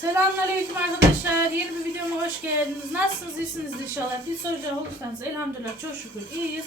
Selamünaleyküm arkadaşlar. Yeni bir videoma hoş geldiniz. Nasılsınız? İyisiniz inşallah. Bir soracak olursanız elhamdülillah çok şükür iyiyiz.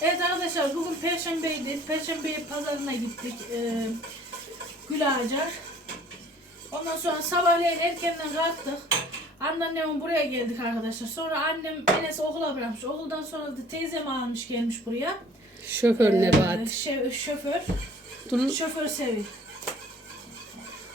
Evet arkadaşlar bugün Perşembeydi. Perşembe pazarına gittik. Ee, Gül Ağaca. Ondan sonra sabahleyin erkenden kalktık. Anneannemin buraya geldik arkadaşlar. Sonra annem Enes'i okula bırakmış. Okuldan sonra da teyzem almış gelmiş buraya. Şoför Ee, Nebat. şe- şoför. Dur, Şoför Sevi.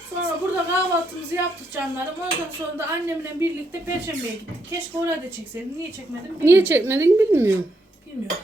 Sonra burada kahvaltımızı yaptık canlarım. Ondan sonra da annemle birlikte Perşembe'ye gittik. Keşke oraya da çekseydim. Niye çekmedim bilmiyorum. niye çekmedin bilmiyorum. Bilmiyorum.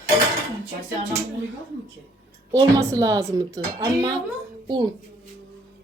Çeksem çekmedim. bunu yok mu ki? Olması lazımdı ama un.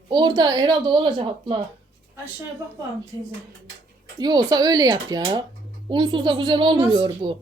Orada herhalde olacak abla. Aşağıya bak bakalım teyze. Yoksa öyle yap ya. Unsuz da güzel olmuyor bu.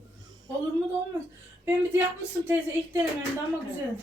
Olur mu da olmaz. Ben bir de yapmışsın teyze ilk denememde ama güzeldi.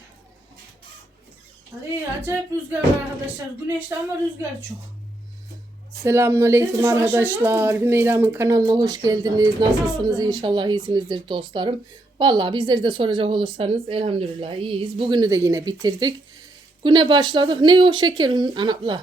Ay, acayip rüzgar var arkadaşlar. Güneşli ama rüzgar çok. Selamünaleyküm şu arkadaşlar. Hümeyra'mın kanalına hoş geldiniz. Nasılsınız? İnşallah iyisinizdir dostlarım. Vallahi bizleri de soracak olursanız elhamdülillah iyiyiz. Bugünü de yine bitirdik. Güne başladık. Ne o şeker anapla.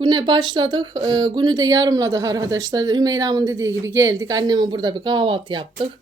Güne başladık. Ee, günü de yarımladık arkadaşlar. Hümeyra'mın dediği gibi geldik. Anneme burada bir kahvaltı yaptık.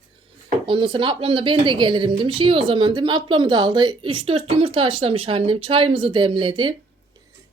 Ondan sonra ablam da ben de gelirim demiş. İyi o zaman dedim. Ablamı da aldı. 3-4 yumurta haşlamış annem. Çayımızı demledi.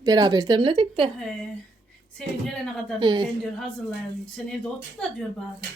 Beraber demledik de. He. Sevil gelene kadar He. ben diyor hazırlayalım. Sen evde otur da diyor bazen.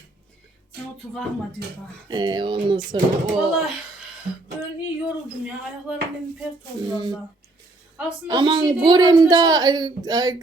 Sen otur kalkma diyor bana. Ee, ondan sonra o... Vallahi ben iyi yoruldum ya. Ayaklarım benim pert oldu valla. Aslında bir Aman şey değil arkadaşlar. e,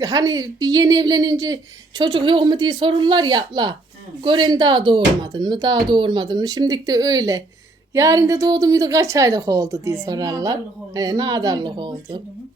e, hani bir yeni evlenince çocuk yok mu diye sorurlar ya la. Gorem daha doğurmadın mı? Daha doğurmadın mı? Şimdilik de öyle. Yarın da doğdu muydu kaç aylık oldu diye He, sorarlar. nadarlık oldu. He, nadarlık Duydum, oldu. duydum.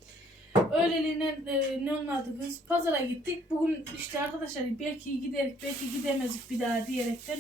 Öyleliğine e, ne onun adı kız? Pazara gittik. Bugün işte arkadaşlar belki giderik belki gidemezik bir daha diyerekten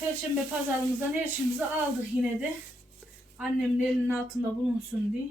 Perşembe pazarımızdan her şeyimizi aldık yine de. Annemin elinin altında bulunsun diye.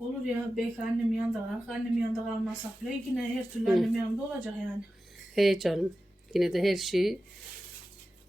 Olur ya belki annem yanında kalır. Annem yanında kalmazsak bile yine her türlü annem yanında olacak yani. He canım. Yine de her şeyi.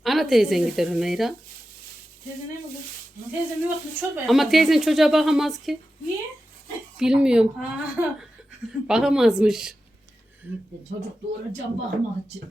Ana teyzen gider Hümeyra. Teyze ne kız? Teyzem yok mu çorba Ama yapalım. teyzen çocuğa bakamaz ki. Niye? Bilmiyorum. Ha, Bakamazmış. Çocuk doğuracağım bakmak için.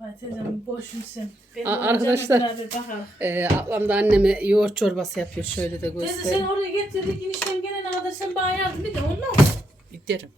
Vay teyzem boş sen. Ben A- de arkadaşlar- beraber bakalım. Ee, ablam da anneme yoğurt çorbası yapıyor. Şöyle de Teyze sen göstereyim. oraya getirdik eniştem gelene kadar sen bana yardım et de ondan mı? Giderim.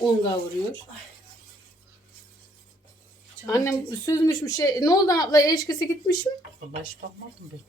Un kavuruyor. Annem süzmüş bir şey. Ne oldu abla? Eşkisi gitmiş mi? Vallahi hiç bakmadım ben.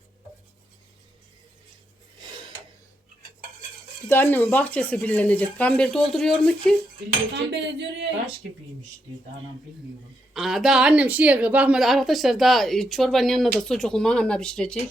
Bir de annemin bahçesi birlenecek. Kamber dolduruyor mu ki? Ben böyle diyor ya. Taş gibiymiş dedi anam bilmiyorum. Aa, daha annem şeye bakmadı. Arkadaşlar daha e, çorbanın yanına da sucuklu makarna pişirecek.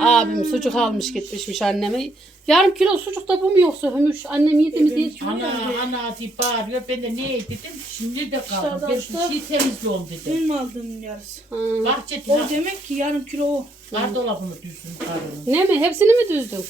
Abim sucuk almış gitmişmiş anneme. Yarım kilo sucuk da bu mu yoksa Hümüş? Annem yedi mi diye. Ana ana diye bağırıyor. Ben de ne dedim? Şimdi de kaldım. Ben İşte bir şey temizliyorum dedim. Benim aldığım yarısı. Ha. Bahçede O demek ki yarım kilo o. gardolabını düzdüm karının. Ne mi? Hepsini mi düzdün?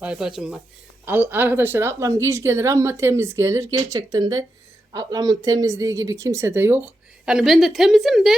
Vay bacım vay. Al, arkadaşlar ablam giş gelir ama temiz gelir. Gerçekten de ablamın temizliği gibi kimse de yok. Yani ben de temizim de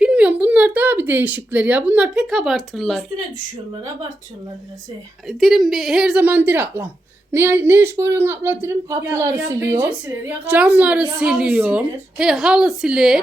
bilmiyorum bunlar daha bir değişikler ya. Bunlar pek abartırlar. Üstüne düşüyorlar, abartıyorlar biraz. He. Dirim bir her zaman dir ablam. Ne, ne iş görüyorsun abla dirim? Kapıları ya siliyor. bence siler, ya Camları siler, ya halı siliyor. siler. He halı siler.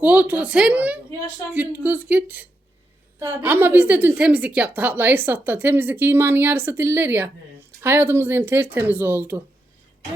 Koltuğu sen mi? Git kız git. Daha Ama biz de dün temizlik yaptık. Abla Esat'ta temizlik imanın yarısı diller ya. Hayatımız hem tertemiz oldu.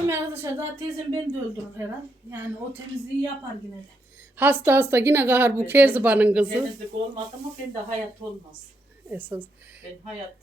Ya arkadaşlar daha teyzem beni de öldürür herhal. Yani o temizliği yapar yine de. Hasta hasta yine kahar bu Kerziban'ın kızı. Temizlik olmadı ama ben de hayat olmaz. Esas. Ben hayat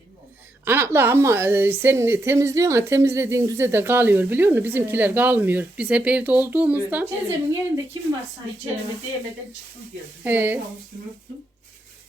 bilmiyorum. Anakla ama e, sen temizliyorsun ha temizlediğin düzede kalıyor biliyor musun? Bizimkiler kalmıyor. Biz hep evde olduğumuzdan. Teyzemin yerinde kim var sanki? Hiç ya? elime değmeden çıktım diyorum. He.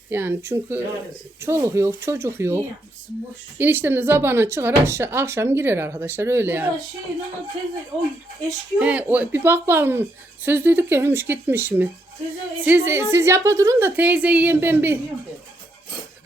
Yani çünkü Yarısı. çoluk yok çocuk yok. İyi yapmışsın boş. Eniştem de zabana çıkar aşağı, akşam girer arkadaşlar öyle Bu yani. da şey lan teyze o eşki yok. He, o, bir bak bakalım söz duyduk ya Hümüş gitmiş mi? Teyze Siz olmaz. siz yapa durun da teyze yiyeyim ben bir Biliyorum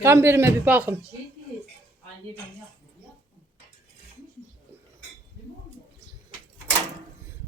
ben. bir bakın. Şey değil. Anne ben yapmadım. ya.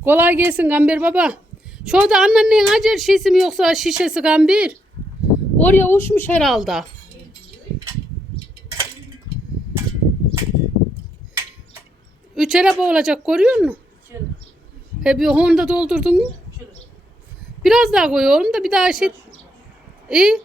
Kolay gelsin Gamber baba. Şurada anneannenin acer şişesi mi yoksa şişesi Gamber? Oraya uçmuş herhalde. Üç araba olacak görüyor musun? He bir Honda doldurdun mu? Biraz daha koyuyorum da bir daha şey. İyi.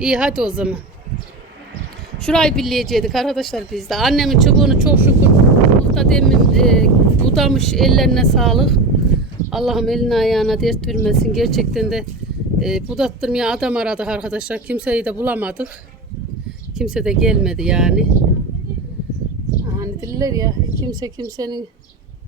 İyi hadi o zaman. Şurayı birleyecektik arkadaşlar biz de. Annemin çubuğunu çok şükür muhta demin e, budamış ellerine sağlık. Allah'ım eline ayağına dert vermesin. Gerçekten de e, budattırmaya adam aradık arkadaşlar. Kimseyi de bulamadık. Kimse de gelmedi yani. Hani diller ya kimse kimsenin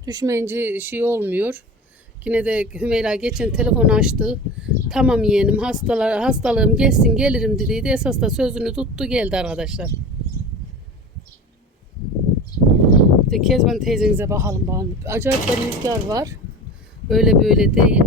düşmeyince şey olmuyor. Yine de Hümeyra geçen telefon açtı. Tamam yeğenim hastalar, hastalığım geçsin gelirim dediydi. Esas da sözünü tuttu geldi arkadaşlar. De Kezban teyzenize bakalım bakalım. Acayip bir rüzgar var. Öyle böyle değil.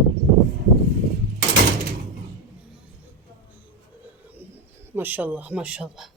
Maşallah maşallah.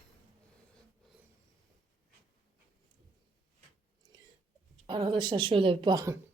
Arkadaşlar şöyle bir bakın.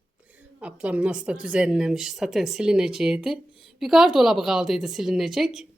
Ablam nasıl da düzenlemiş. Zaten silineceğiydi. Bir gardolabı kaldıydı silinecek.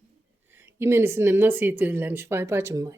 Yemenisinin nasıl yedirilemiş. Vay bacım vay.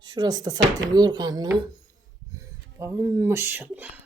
Şurası da zaten yorganlı. Bakın maşallah.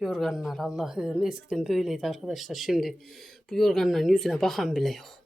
Yorganlar Allah'ım eskiden böyleydi arkadaşlar. Şimdi bu yorganların yüzüne bakan bile yok.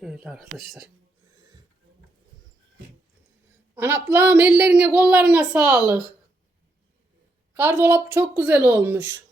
Şöyle arkadaşlar. Anaplam ellerine kollarına sağlık. Gardolap çok güzel olmuş.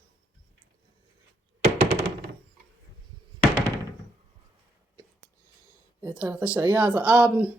Evet arkadaşlar yazı abim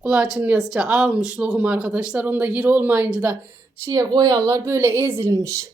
kulaçın yazıca almış lohum arkadaşlar. Onda yeri olmayınca da şeye koyarlar böyle ezilmiş.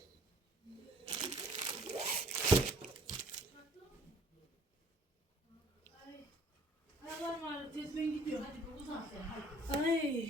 Ayağlarım ağrıyor. Tez ben gidiyorum. Hadi bir uzan sen. Hadi. Ay.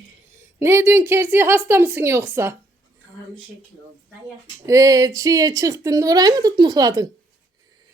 Ne diyorsun Kerzi hasta mısın yoksa? Tamam bir şekil oldu. Da yap. Ee, şeye çıktın orayı mı tutmukladın?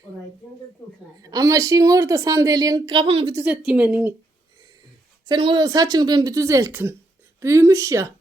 Orayı sana. Ama şimdi orada sandalyenin kafanı bir düzelt yemenini. Senin o saçını ben bir düzelttim. Büyümüş ya.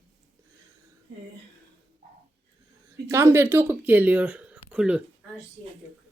Gamber dokup geliyor kulu. Arsıya dök.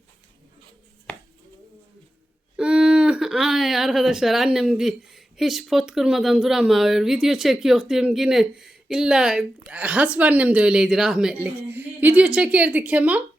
Ah, Ay arkadaşlar annem bir hiç pot kırmadan duramıyor. Video çekiyor diyorum yine illa hasbi annem de öyleydi rahmetlik. Video çekerdi Kemal.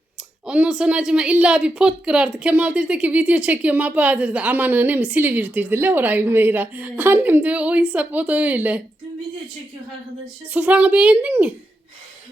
Ondan sonra acıma illa bir pot kırardı. Kemal derdi ki video çekiyorum abla derdi. Aman ne mi silivirdirdi le orayı Meyra. Annem de o hesap o da öyle. Dün video çekiyor arkadaşlar. Sufranı beğendin mi?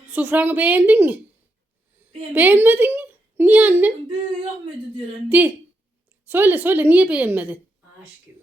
Sufranı beğendin mi? Beğenmedim. Beğenmedin mi? Niye anne? Büyüğü yok muydu diyor anne. De. Söyle söyle niye beğenmedin? Ağaç gibi.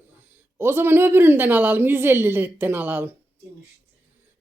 O zaman öbüründen alalım. 150'likten alalım. Dinişti.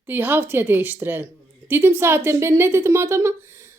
Diye haftaya değiştirelim. Dedim zaten ben ne dedim adama?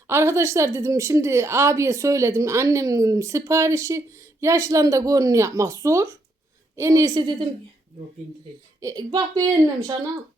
Arkadaşlar dedim şimdi abiye söyledim. Annemin dedim, siparişi yaşlandı görünü yapmak zor. En iyisi dedim. Yok. E, bak beğenmemiş ana.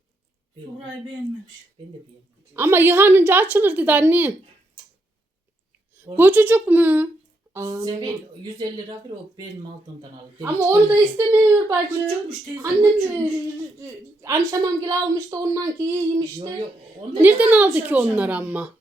Suhra'yı beğenmemiş. Ben de beğenmedim. Ama yıkanınca açılır dedi annem. Kocucuk mu? Aa, Sevil 150 lira bir o benim aldığımdan aldı. Ama onu da istemiyor bacı. Küçükmüş teyze. Annem küçükmüş. e, almıştı de. yok. Onu da Nereden aldı ki onlar ama?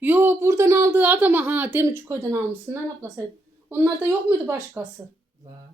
Yo buradan aldığı adama ha Demirçuköy'den almışsın lan abla sen. Onlarda yok muydu başkası? var.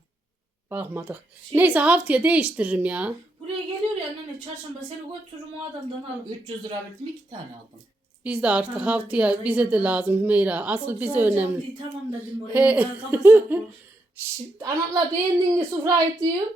Bakmadık. Şey- Neyse haftaya değiştiririm ya. Buraya geliyor ya anne çarşamba seni götürürüm o adamdan al. 300 lira verdim iki tane aldım. Biz de artık Tamam, haftaya bize de lazım Hümeyra. Asıl bize Oturacağım önemli. diye Tamam dedim He. oraya. Kafası sapıyor. Şşt, Anamla beğendin mi sufrayı diyor.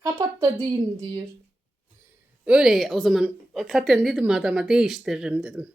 Kapat da diyeyim diyor. Öyle o zaman zaten dedim adama değiştiririm dedim.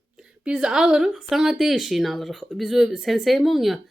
Biz alırız sana değişiğini alırız. Biz öyle, sen sevmiyorsun ya.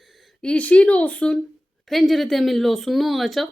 İyi şeyli olsun. Pencere demirli olsun ne olacak?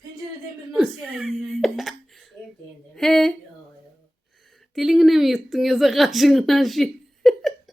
Pencere demir nasıl yayın anne? Evdeydim. He. Dilini mi yuttun yoksa karşından şey?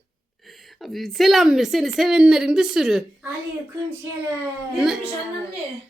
Abi, selam ver seni sevenlerin bir sürü. Aleyküm selam. Ne demiş anneanne?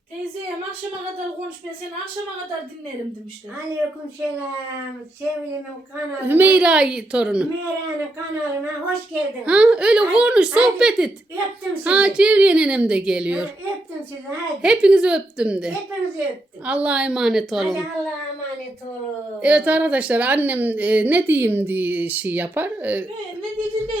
Teyzeye akşama kadar konuş ben seni akşama kadar dinlerim demişler. Aleyküm selam. Sevilimin kanalı. Hümeyra torunu. Hümeyra'nın kanalı. kanalına hoş geldin. Ha öyle Hadi, konuş hadi. sohbet et. Öptüm sizi. Ha Cevriye nenem de geliyor. Ha, Öptüm sizi hadi. Hepinizi öptüm de. Hepinizi öptüm. Allah'a emanet olun. Hadi Allah'a emanet olun. Evet arkadaşlar annem e, ne diyeyim diye şey yapar. E, Ne, ne dedin değil.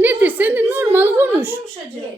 Ne desen de normal konuş. Konuşacağım.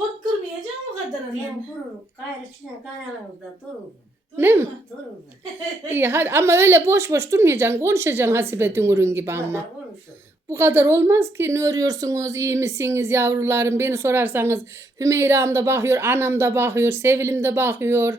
Pot kırmayacağım o kadar Ben annem. dururum. Gayrı sizin kanalınızda dururum. ne mi? Dururum. İyi hadi ama öyle boş boş durmayacaksın. Konuşacaksın Hasibe Dungur'un gibi ama. kadar konuşurum. Bu kadar olmaz ki. Ne örüyorsunuz? iyi misiniz yavrularım? Beni sorarsanız Hümeyram da bakıyor, anam da bakıyor, Sevilim de bakıyor.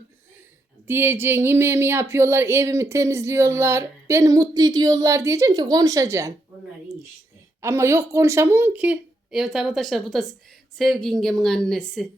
Diyeceksin yemeğimi yapıyorlar, evimi temizliyorlar. Beni mutlu ediyorlar diyeceksin ki konuşacaksın. Bunlar iyi işte. Ama yok konuşamam ki. Evet arkadaşlar bu da Sevgi yengemin annesi.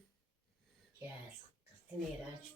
Yazık. Dinleri aç.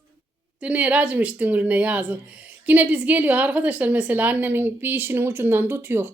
Dün acımış Dünür'üne yazık. Yine biz geliyor arkadaşlar mesela annemin bir işinin ucundan tutuyor.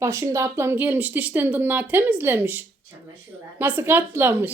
Bak şimdi ablam gelmiş dişten tırnağı temizlemiş. Çamaşırlar. Nasıl katlamış?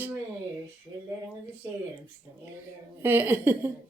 Ellerinizi severim sizin.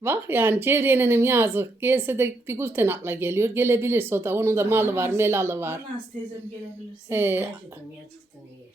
Bak yani Cevriye nenem yazık. Gelse de bir gülten akla geliyor. Gelebilirse o da. Onun da malı var, melalı var. Nasıl teyzem. Acıdım yazık Dinleri.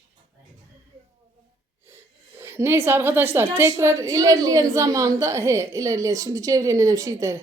Neyse arkadaşlar Yaşlı tekrar ilerleyen oluyor. zamanda he ilerleyen şimdi Cevriye nenem şey der.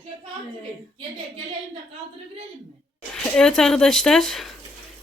Gel, gelelim de kaldırıverelim mi? Evet arkadaşlar.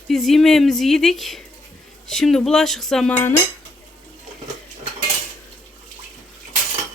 Biz yemeğimizi yedik. Şimdi bulaşık zamanı.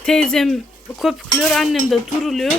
Teyzem köpüklüyor, annem de duruluyor.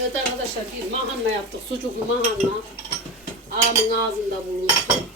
Evet arkadaşlar bir mahanna yaptık. Sucuklu mahanna. Ağamın ağzında bulunsun.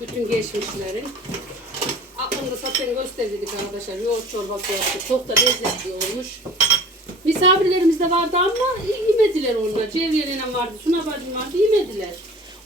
Bütün geçmişlerin. Zaten gösterdik arkadaşlar. Yoğurt çorbası yaptık. Çok da lezzetli olmuş. Misafirlerimiz de vardı ama yemediler onlar. Cevriye nenem vardı, Suna bacım vardı yemediler.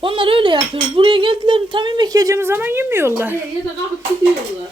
Onlar öyle yapıyor. Buraya geldiler tam yemek yiyeceğimiz zaman yemiyorlar. He, ya da kalkıp gidiyorlar.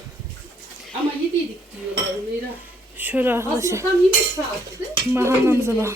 Ama yediydik diyorlar Meyra. Şöyle arkadaşlar. Aslında tam yemek saati. Mahallamıza bak.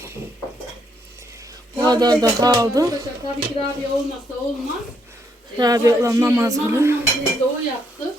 Bu kadar da kaldı. Arkadaşlar tabii ki Rabia olmazsa olmaz. Rabia Ee, olan namaz kılıyor. namazını da o yaptı.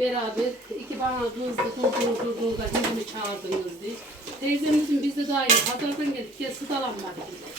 Beraber iki bana kızdı, durdunuz durdunuz da hizmi çağırdınız diye. Teyzemizin biz de daha iyi pazardan geldik, gel sıdalan var dedi.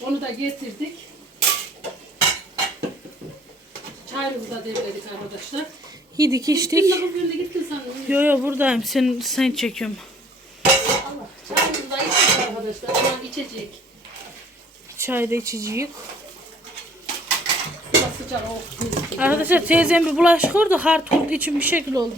Onu da getirdik. Çayımızı da demledik arkadaşlar. Yedik içtik. Gittin de bugün de gittin sanırım. Yo yo buradayım. Sen, sen çekiyorum. Allah. Çayımızı da içtik arkadaşlar. Ama içecek. Çay da içeceğiz. Sıcak oh. Arkadaşlar teyzem bir bulaşık orada hard olduğu için bir şekil oldu.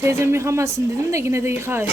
Teyzem yıkamasın dedim de yine de yıkayır.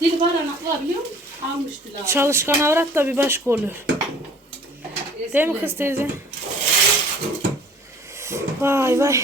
Dil var anaklar biliyor musun? Çalışkan avrat da bir başka oluyor. Değil mi kız teyze? Vay vay.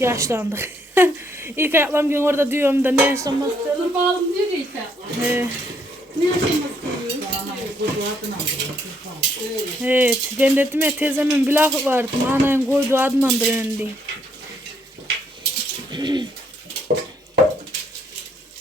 Yaşlandık. İlk ayaklam gün orada diyorum da ne yaşlanmaz. Dur bağlım diyor ya ilk ayaklar. Ee, Ne diyor? Evet ben dedim ya teyzemin bir lafı vardı. Anayın koyduğu adındandır önündeyim.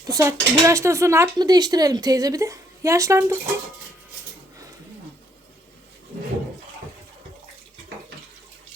bu saat bu yaştan sonra at mı değiştirelim teyze bir de? Yaşlandık diye.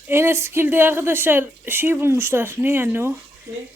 Eneskil'de arkadaşlar şey bulmuşlar. Ne yani o? Ne?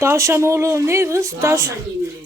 Tavşan oğlu ne kız? Tavşan,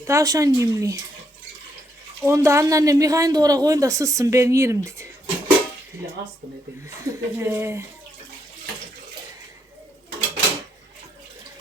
tavşan yemliği. Onda anneannem yıkayın da oraya koyun da sızsın ben yerim dedi. Bile askın hepimiz. He.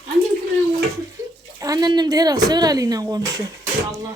Annem kimle uğraşıyor? Anneannem de herhalde Sevrali ile konuşuyor. Allah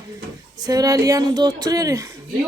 Sevrali yanında oturuyor ya. Yo.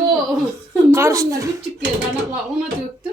Karıştı. Karıştı. küçük geldi anaklar ona döktüm.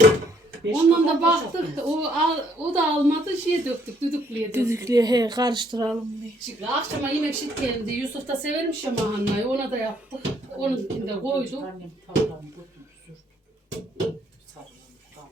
Ondan da baktık. O, al, o da almadı. Şeye döktük. Düdüklüye döktük. Düdüklüye he karıştıralım diye. Çıktı. Akşama yemek şit geldi. Yusuf da severmiş ya mahannayı. Ona da yaptık. Onun de koyduk. Annem tavlamı götürdü sürdü. Sarılalım. Tamam.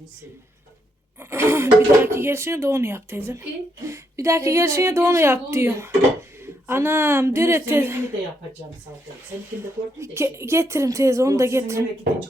En sevmediğim. Bir dahaki gelişine de onu yap teyzem. Bir dahaki gelişine de onu yap diyor. Anam ya teyze. Seninkini de yapacağım zaten. Seninkini de gördün de. Ge- getirin teyze onu da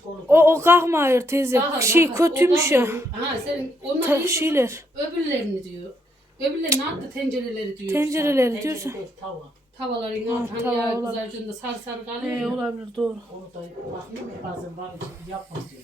onu O o kalkmıyor teyze. Daha- şey daha- kötüymüş o ya. daha- Ha sen onlar Ta- iyi- şeyler. öbürlerini diyor. Öbürlerini attı tencereleri diyor. Tencereleri diyorsa. Tava. Tavalların Ha, altı hani tava yağ olabilir. kızarcığında sarı sarı kalıyor. Ya. olabilir doğru. Onu da bakmıyor bazen var için yapma diyor.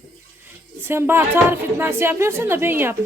Sen bana tarif et nasıl yapıyorsan da ben yap.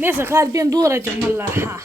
Neyse galiba ben doğrayacağım vallahi. Ha.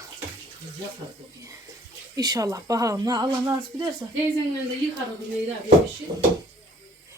Biz yaparız onu. İnşallah bakalım. Na- Allah nasip ederse. Teyzenle de yıkarım Meyra bir şey.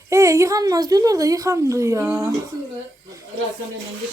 He yıkanmaz diyorlar da yıkanır ya.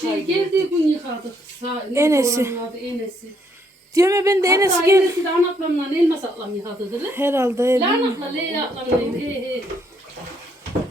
Şey geldiği gün yıkadık. Sa Enesi. adı Enesi. Diyorum ya ben de Enes'i Hatta gel. Enesi de anaklamla elmas atlam yıkadı dedi. Herhalde öyle. Lanakla Leyla atlamla he he.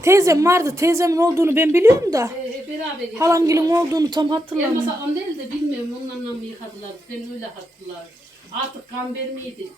Teyzem vardı. Teyzemin olduğunu ben biliyorum da. He he beraber yıkadılar. Halamgilin olduğunu tam Elmas hatırlamıyorum. atlam değil de bilmiyorum onlarla mı yıkadılar. Ben öyle hatırlarım. Artık kamber miydi?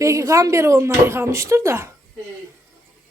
Belki Gamberi onlar yıkamıştır da. He.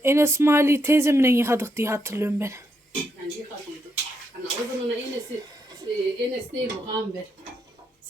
Enes Mali teyzemle yıkadık diye hatırlıyorum ben. Yani yıkadıydık. Hani o zaman Enes'i, e, Enes değil o kamber.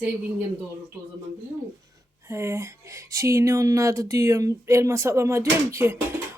Sevgingem doğurdu o zaman biliyor musun? He. Şey ne onun adı diyorum. Elmas ablama diyorum ki.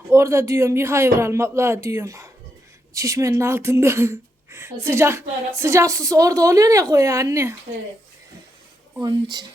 Orada diyorum yıkayıveralım abla diyorum. Çişmenin altında. Ha, sıcak sıcak su orada oluyor ya koy anne. He. Onun için.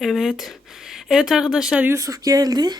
Evet. Evet arkadaşlar Yusuf geldi.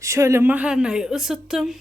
Şöyle makarnayı ısıttım.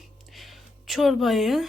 Çorbayı.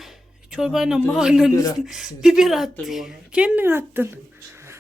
Çorbayla makarnanın üstüne biber attı. Kendin attın.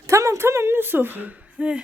Tamam tamam Yusuf. He.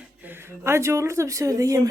Acı olur da bir sefer de yeme.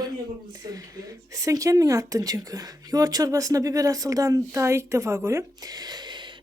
Sen kendin attın çünkü. Yoğurt çorbasına biber asıldan daha ilk defa görüyorum.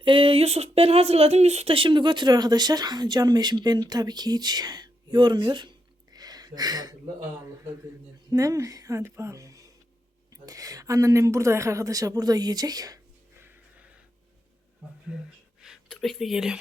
Ee, Yusuf ben hazırladım. Yusuf da şimdi götürüyor arkadaşlar. Canım eşim beni tabii ki hiç yormuyor. Ne mi? Hadi bakalım. Anneannem burada yak arkadaşlar. Burada yiyecek. Dur bekle geliyorum.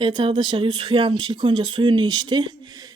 Evet arkadaşlar Yusuf yanmış. İlk önce suyunu içti.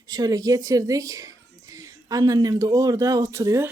Şöyle getirdik. Anneannem de orada oturuyor.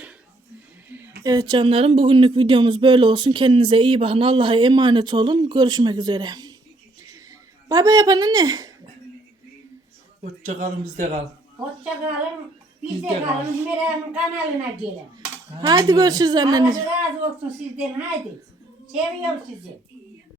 Evet canlarım bugünlük videomuz böyle olsun. Kendinize iyi bakın. Allah'a emanet olun. Görüşmek üzere. Bay bay yapan anne. Hoşça kalın bizde kalın. Hoşça kalın. Biz Biz de de kalın. Meryem'in kanalına gelin. Hadi görüşürüz Allah anneciğim. razı olsun sizden. Haydi. Seviyorum sizi.